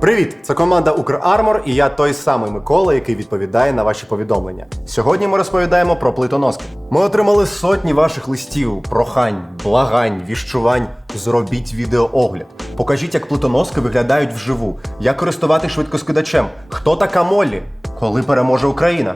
Привіт! Це команда Укрармор і я той самий Микола, який відповідає на ваші повідомлення. Сьогодні ми розповідаємо про плитоноски. Ми отримали сотні ваших листів, прохань, благань, віщувань. Зробіть відеоогляд. Покажіть, як плитоноски виглядають вживу, як користувати швидкоскидачем, хто така Моллі, коли переможе Україна.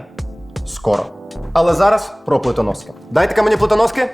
Скоро. Але зараз про плитоноски. Дайте-ка мені плитоноски.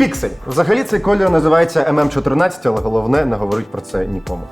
Піксель. Взагалі цей колір називається MM14, але головне не говорить про це нікому.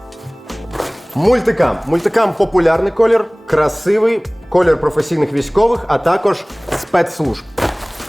Мультикам. Мультикам популярний колір, красивий, колір професійних військових, а також спецслужб.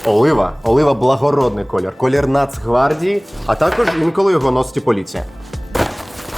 Олива. Олива благородний колір, колір Нацгвардії, а також інколи його носить поліція.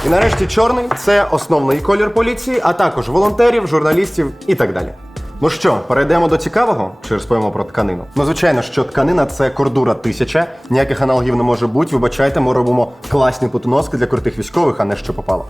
І нарешті чорний це основний колір поліції, а також волонтерів, журналістів і так далі. Ну що, перейдемо до цікавого чи розповімо про тканину? Ну, звичайно, що тканина це кордура 1000, ніяких аналогів не може бути. Вибачайте, ми робимо класні плитоноски для крутих військових, а не що попало.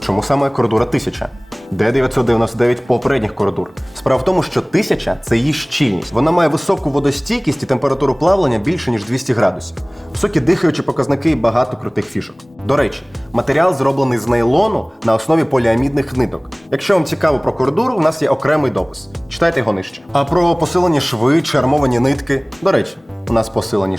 Чому саме кордура 1000? Де 999 попередніх кордур? Справа в тому, що 1000 – це її щільність. Вона має високу водостійкість і температуру плавлення більше ніж 200 градусів. Високі дихаючі показники і багато крутих фішок. До речі, матеріал зроблений з нейлону на основі поліамідних ниток. Якщо вам цікаво про кордуру, у нас є окремий допис. Читайте його нижче. А про посилені шви чи армовані нитки. До речі, у нас посилені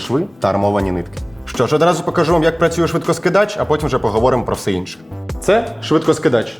шви та армовані нитки. Що ж, одразу покажу вам, як працює швидкоскидач, а потім вже поговоримо про все інше. Це швидкоскидач.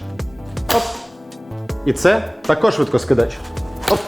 Оп. І це також швидкоскидач. Оп.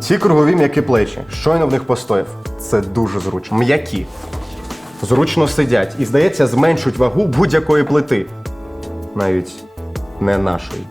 Ці кругові м'які плечі. Щойно в них постояв. Це дуже зручно. М'які. Зручно сидять і, здається, зменшують вагу будь-якої плити. Навіть не нашої.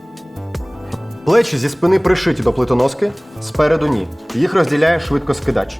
Плечі зі спини пришиті до плитоноски, спереду ні. Їх розділяє швидкоскидач.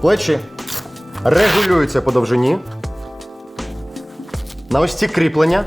Плечі регулюються по довжині. На ось ці кріплення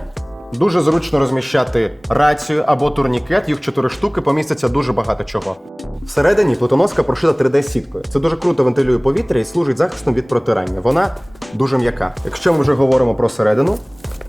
дуже зручно розміщати рацію або турнікет. Їх чотири штуки поміститься дуже багато чого. Всередині плитоноска прошита 3D-сіткою. Це дуже круто вентилює повітря і служить захистом від протирання. Вона дуже м'яка. Якщо ми вже говоримо про середину,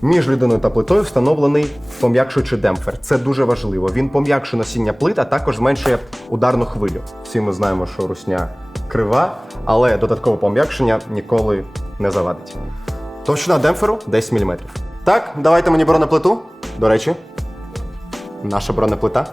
між людиною та плитою встановлений пом'якшуючий демпфер. Це дуже важливо. Він пом'якшує носіння плит, а також зменшує ударну хвилю. Всі ми знаємо, що русня крива, але додаткове пом'якшення ніколи не завадить. Товщина демпферу 10 мм. Так, давайте мені бронеплиту. До речі, наша бронеплита.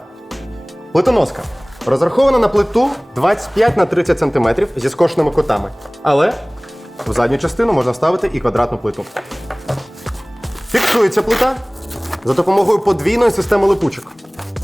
Плитоноска. Розрахована на плиту 25 на 30 см зі скошеними кутами. Але в задню частину можна ставити і квадратну плиту. Фіксується плита за допомогою подвійної системи липучок.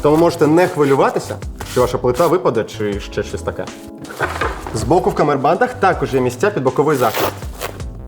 Тому можете не хвилюватися, що ваша плита випаде чи ще щось таке. Збоку в камербандах також є місця під боковий захист.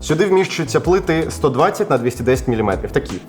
Сюди вміщуються плити 120 на 210 мм. Такі.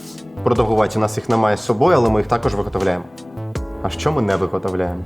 Продовгуваті у нас їх немає з собою, але ми їх також виготовляємо. А що ми не виготовляємо?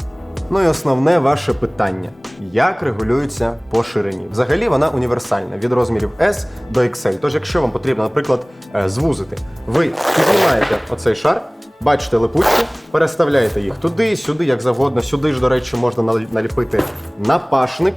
Ну і основне ваше питання: як регулюється по ширині? Взагалі вона універсальна від розмірів S до XL. Тож, якщо вам потрібно, наприклад, е, звузити, ви піднімаєте оцей шар, бачите липучки, переставляєте їх туди, сюди, як завгодно. Сюди ж, до речі, можна налі- наліпити напашник,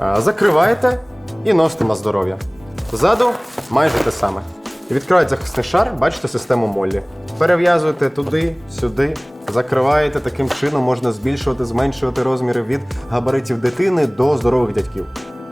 е, закриваєте і носите на здоров'я. Ззаду майже те саме. Відкривають захисний шар, бачите систему Моллі. Перев'язуєте туди, сюди, закриваєте. Таким чином можна збільшувати, зменшувати розміри від габаритів дитини до здорових дядьків.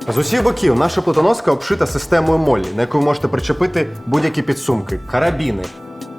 З усіх боків наша плитоноска обшита системою Моллі, на яку ви можете причепити будь-які підсумки, карабіни,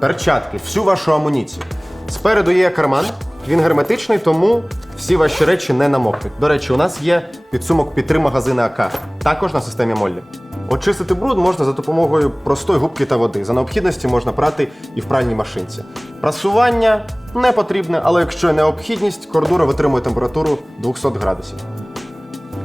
перчатки, всю вашу амуніцію. Спереду є карман, він герметичний, тому всі ваші речі не намокнуть. До речі, у нас є підсумок під три магазини АК, також на системі Моллі. Очистити бруд можна за допомогою простої губки та води. За необхідності можна прати і в пральній машинці. Прасування не потрібне, але якщо необхідність, кордура витримує температуру 200 градусів.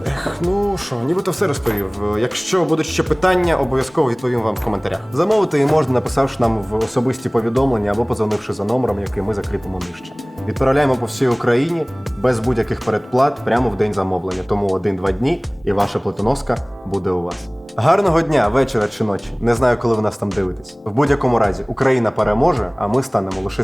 Ех, ну що, нібито все розповів. Якщо будуть ще питання, обов'язково відповім вам в коментарях. Замовити її можна, написавши нам в особисті повідомлення або подзвонивши за номером, який ми закріпимо нижче. Відправляємо по всій Україні без будь-яких передплат прямо в день замовлення. Тому один-два дні і ваша плитоноска буде у вас. Гарного дня, вечора чи ночі. Не знаю, коли ви нас там дивитесь. В будь-якому разі, Україна переможе, а ми станемо лише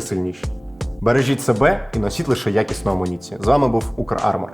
сильніші. Бережіть себе і носіть лише якісну амуніцію. З вами був Укрармор.